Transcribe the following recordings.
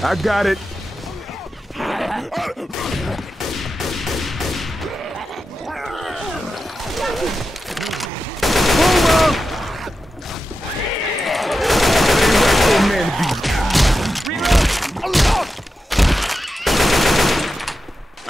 I got it.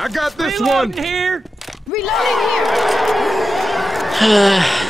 I got this Reloading here. Reloading here!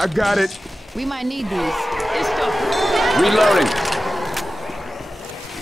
I got it. We might need these. This stuff. Reloading.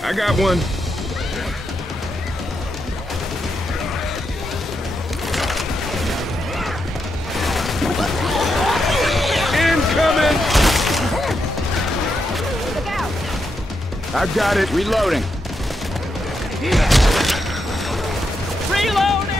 I got one. Incoming. Look out! I got it. Reloading. Reloading. Reloading!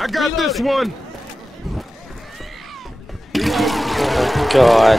I got this one. God.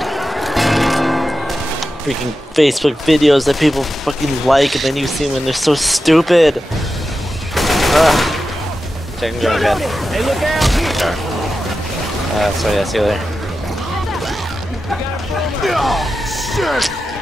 Freaking Facebook videos that people fucking like and then you see them and they're so stupid. Ugh. Check me out again. Hey, look out. Uh, sorry, I'll see you later.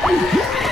Reloading.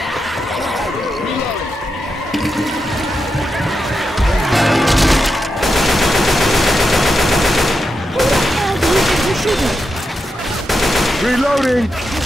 Reloading.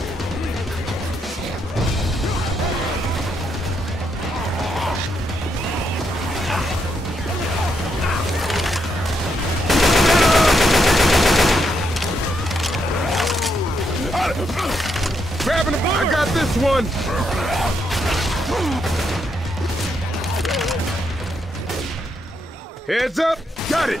Heads up. Got it.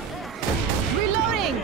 Reloading!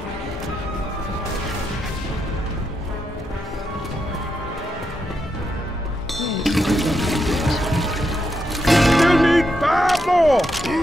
Still need five more.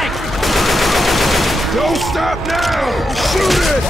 Tank. Don't stop now. Shoot it.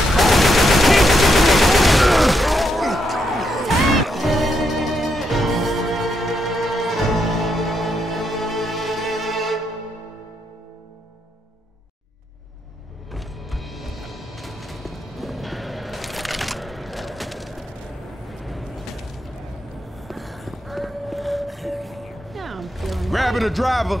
Now I'm feeling Grabbing a driver.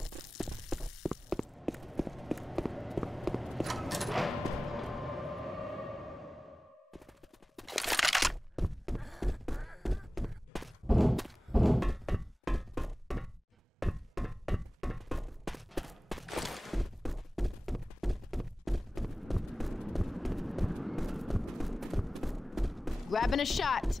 Grabbing a shot.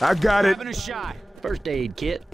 I got it. Grabbing a shot. First aid kit.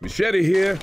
Machete here.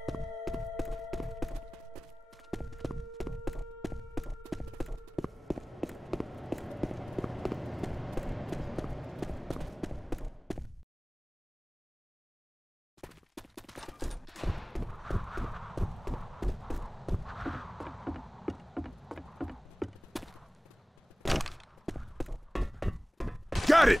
Got it.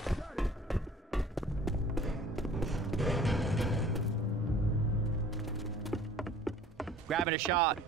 Grabbing a shot.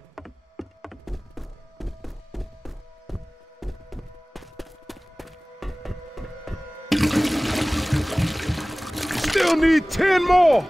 Still need 10 more.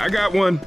I got one.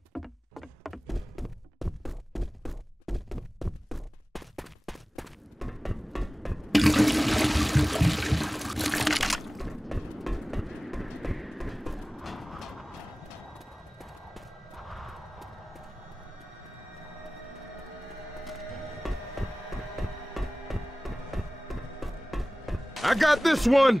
I got this one.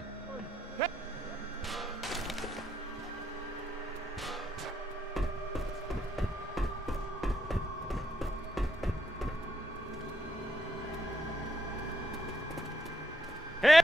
Hey,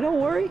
don't worry.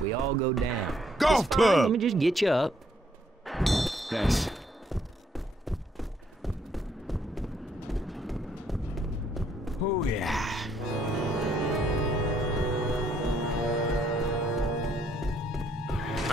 We all go down. Golf club! Let me just get you up. Thanks.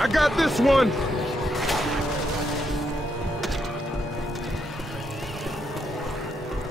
I got this one.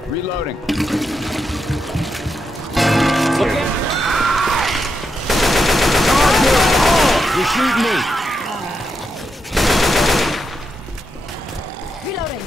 Reloading. You shoot me. Reloading.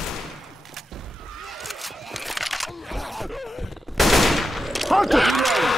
Reloading.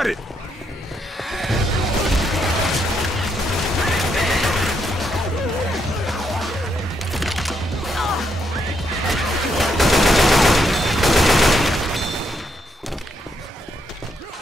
Got it.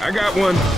I got one.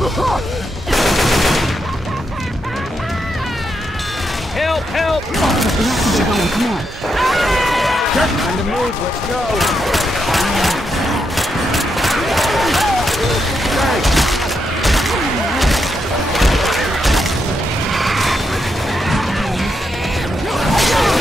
Help, help! Oh, come on. Time to move, let's go.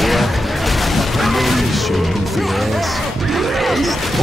Yeah. I'm really sure, goofy ass.